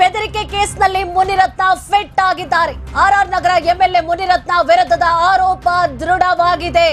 ಬೆದರಿಕೆ ಕೇಸ್ನಲ್ಲಿ ಮುನಿರತ್ನ ಫಿಟ್ ಆಗಿದ್ದಾರೆ R R Nagar MLA Munirathna ವಿರುದ್ಧದ ಆರೋಪ ದೃಢವಾಗಿದೆ.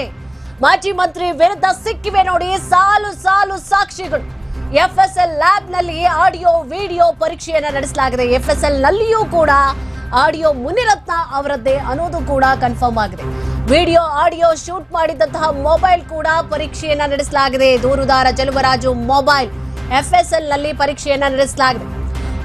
ಮಾಜಿ ಮಂತ್ರಿ ವಿರುದ್ಧ ಸಿಕ್ಕಿವೆ ನೋಡಿ ಸಾಲು ಸಾಲು ಸಾಕ್ಷಿಗಳು. ಎಫ್ಎಸ್ಎಲ್ ಲ್ಯಾಬ್ನಲ್ಲಿ ಆಡಿಯೋ, ವಿಡಿಯೋ ಪರೀಕ್ಷೆಯನ್ನು ನಡೆಸಲಾಗಿದೆ. ಎಫ್ಎಸ್ಎಲ್ ನಲ್ಲಿಯೂ ಕೂಡ ಆಡಿಯೋ ಮುನಿರತ್ನ ಅವರದ್ದೇ ಅನ್ನೋದು ಕೂಡ ಕನ್ಫರ್ಮ್ ಆಗಿದೆ. ವಿಡಿಯೋ, ಆಡಿಯೋ ಶೂಟ್ ಮಾಡಿದಂತಹ ಮೊಬೈಲ್ ಕೂಡ ಪರೀಕ್ಷೆಯನ್ನ ನಡೆಸಲಾಗಿದೆ. ದೂರುದಾರ ಜಲವರಾಜು ಮೊಬೈಲ್ ಎಫ್ಎಸ್ಎಲ್ನಲ್ಲಿ ಪರೀಕ್ಷೆಯನ್ನ ನಡೆಸಲಾಗಿದೆ.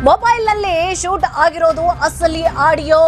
ಮೊಬೈಲ್ನಲ್ಲಿ ಶೂಟ್ ಆಗಿರೋದು ಅಸಲಿ ಆಡಿಯೋ.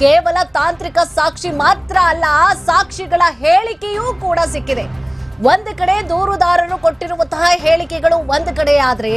ಕೇವಲ ತಾಂತ್ರಿಕ ಸಾಕ್ಷಿ ಮಾತ್ರ ಅಲ್ಲ, ಸಾಕ್ಷಿಗಳ ಹೇಳಿಕೆಯೂ ಕೂಡ ಸಿಕ್ಕಿದೆ. ಒಂದು ಕಡೆ ದೂರುದಾರರು ಕೊಟ್ಟಿರುವಂತಹ ಹೇಳಿಕೆಗಳು ಒಂದು ಕಡೆ ಆದ್ರೆ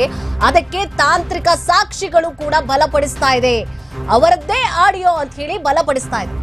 ಅದಕ್ಕೆ ತಾಂತ್ರಿಕ ಸಾಕ್ಷಿಗಳು ಕೂಡ ಬಲಪಡಿಸ್ತಾ ಇದೆ. ಅವರದ್ದೇ ಆಡಿಯೋ ಅಂತ ಹೇಳಿ ಬಲಪಡಿಸ್ತಾ ಇದೆ.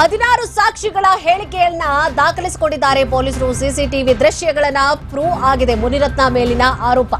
ಹದಿನಾರು ಸಾಕ್ಷಿಗಳ ಹೇಳಿಕೆಯನ್ನ ದಾಖಲಿಸಿಕೊಂಡಿದ್ದಾರೆ ಪೊಲೀಸರು. ಸಿಸಿಟಿವಿ ದೃಶ್ಯಗಳನ್ನ ಪ್ರೂವ್ ಆಗಿದೆ. ಮುನಿರತ್ನ ಮೇಲಿನ ಆರೋಪ.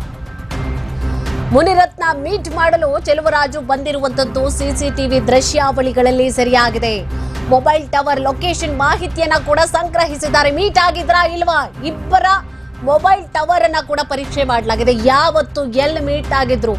ಮುನಿರತ್ನ ಮೀಟ್ ಮಾಡಲು ಚೆಲುವರಾಜು ಬಂದಿರುವಂತದ್ದು ಸಿಸಿಟಿವಿ ದೃಶ್ಯಾವಳಿಗಳಲ್ಲಿ ಸರಿಯಾಗಿದೆ. ಮೊಬೈಲ್ ಟವರ್ ಲೊಕೇಶನ್ ಮಾಹಿತಿಯನ್ನ ಕೂಡ ಸಂಗ್ರಹಿಸಿದ್ದಾರೆ. ಮೀಟ್ ಆಗಿದ್ರಾ ಇಲ್ವಾ? ಇಬ್ಬರ ಮೊಬೈಲ್ ಟವರ್ ಅನ್ನ ಕೂಡ ಪರೀಕ್ಷೆ ಮಾಡಲಾಗಿದೆ. ಯಾವತ್ತು ಎಲ್ಲಿ ಮೀಟ್ ಆಗಿದ್ರು?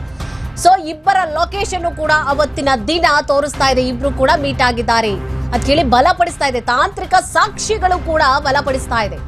ಸೊ ಇಬ್ಬರ ಲೊಕೇಶನ್ ಕೂಡ ಅವತ್ತಿನ ದಿನ ತೋರಿಸ್ತಾ ಇದೆ. ಇಬ್ರು ಕೂಡ ಮೀಟ್ ಆಗಿದ್ದಾರೆ. ಅಂತ ಹೇಳಿ ಬಲಪಡಿಸ್ತಾ ಇದೆ. ತಾಂತ್ರಿಕ ಸಾಕ್ಷಿಗಳು ಕೂಡ ಬಲಪಡಿಸ್ತಾ ಇದೆ.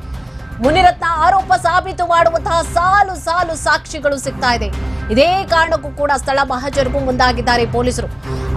ಮುನಿರತ್ನ ಆರೋಪ ಸಾಬೀತು ಮಾಡುವಂತಹ ಸಾಲು ಸಾಲು ಸಾಕ್ಷಿಗಳು ಸಿಗ್ತಾ ಇದೆ. ಇದೇ ಕಾರಣಕ್ಕೂ ಕೂಡ ಸ್ಥಳ ಮಹಜರಿಗೂ ಮುಂದಾಗಿದ್ದಾರೆ ಪೊಲೀಸರು.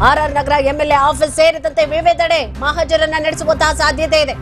R R Nagar MLA office ಸೇರಿದಂತೆ ವಿವಿಧೆಡೆ ಮಹಜರನ್ನ ನಡೆಸುವಂತಹ ಸಾಧ್ಯತೆ ಇದೆ.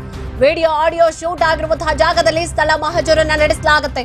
ವಿಡಿಯೋ, ಆಡಿಯೋ ಶೂಟ್ ಆಗಿರುವಂತಹ ಜಾಗದಲ್ಲಿ ಸ್ಥಳ ಮಹಜರನ್ನ ನಡೆಸಲಾಗುತ್ತೆ.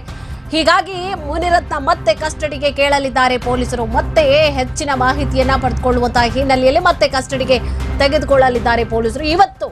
ಹೀಗಾಗಿ ಮುನಿರತ್ನ ಮತ್ತೆ ಕಸ್ಟಡಿಗೆ ಕೇಳಲಿದ್ದಾರೆ ಪೊಲೀಸರು. ಮತ್ತೆ ಹೆಚ್ಚಿನ ಮಾಹಿತಿಯನ್ನ ಪಡೆದುಕೊಳ್ಳುವಂತಹ ಹಿನ್ನೆಲೆಯಲ್ಲಿ ಮತ್ತೆ ಕಸ್ಟಡಿಗೆ ತೆಗೆದುಕೊಳ್ಳಲಿದ್ದಾರೆ ಪೊಲೀಸರು. ಇವತ್ತು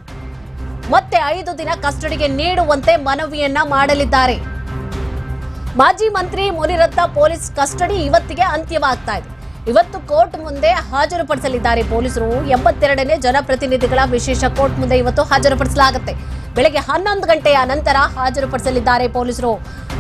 ಮತ್ತೆ ಐದು ದಿನ ಕಸ್ಟಡಿಗೆ ನೀಡುವಂತೆ ಮನವಿಯನ್ನ ಮಾಡಲಿದ್ದಾರೆ. ಮಾಜಿ ಮಂತ್ರಿ ಮುನಿರತ್ನ ಪೊಲೀಸ್ ಕಸ್ಟಡಿ ಇವತ್ತಿಗೆ ಅಂತ್ಯವಾಗ್ತಾ ಇದೆ. ಇವತ್ತು ಕೋರ್ಟ್ ಮುಂದೆ ಹಾಜರುಪಡಿಸಲಿದ್ದಾರೆ ಪೊಲೀಸರು. ಎಂಬತ್ತೆರಡನೇ ಜನಪ್ರತಿನಿಧಿಗಳ ವಿಶೇಷ ಕೋರ್ಟ್ ಮುಂದೆ ಇವತ್ತು ಹಾಜರುಪಡಿಸಲಾಗುತ್ತೆ. ಬೆಳಗ್ಗೆ ಹನ್ನೊಂದು ಗಂಟೆಯ ನಂತರ ಹಾಜರುಪಡಿಸಲಿದ್ದಾರೆ ಪೊಲೀಸರು.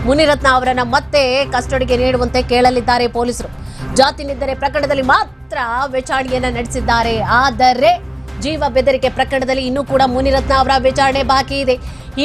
ಮುನಿರತ್ನ ಅವರನ್ನ ಮತ್ತೆ ಕಸ್ಟಡಿಗೆ ನೀಡುವಂತೆ ಕೇಳಲಿದ್ದಾರೆ ಪೊಲೀಸರು. ಜಾತಿ ನಿಂದನೆ ಪ್ರಕರಣದಲ್ಲಿ ಮಾತ್ರ ವಿಚಾರಣೆಯನ್ನ ನಡೆಸಿದ್ದಾರೆ. ಆದರೆ ಜೀವ ಬೆದರಿಕೆ ಪ್ರಕರಣದಲ್ಲಿ ಇನ್ನೂ ಕೂಡ ಮುನಿರತ್ನ ಅವರ ವಿಚಾರಣೆ ಬಾಕಿ ಇದೆ.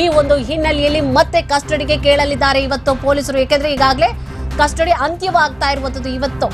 ಈ ಒಂದು ಹಿನ್ನೆಲೆಯಲ್ಲಿ ಮತ್ತೆ ಕಸ್ಟಡಿಗೆ ಕೇಳಲಿದ್ದಾರೆ ಇವತ್ತು ಪೊಲೀಸರು. ಏಕೆಂದ್ರೆ ಈಗಾಗಲೇ ಕಸ್ಟಡಿ ಅಂತ್ಯವಾಗ್ತಾ ಇರುವಂತದ್ದು ಇವತ್ತು.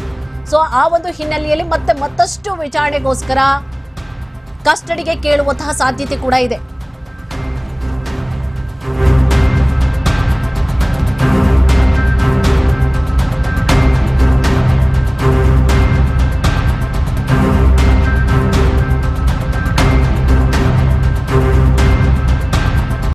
ಸೊ ಆ ಒಂದು ಹಿನ್ನೆಲೆಯಲ್ಲಿ ಮತ್ತೆ ಮತ್ತಷ್ಟು ವಿಚಾರಣೆಗೋಸ್ಕರ ಕಸ್ಟಡಿಗೆ ಕೇಳುವಂತಹ ಸಾಧ್ಯತೆ ಕೂಡ ಇದೆ.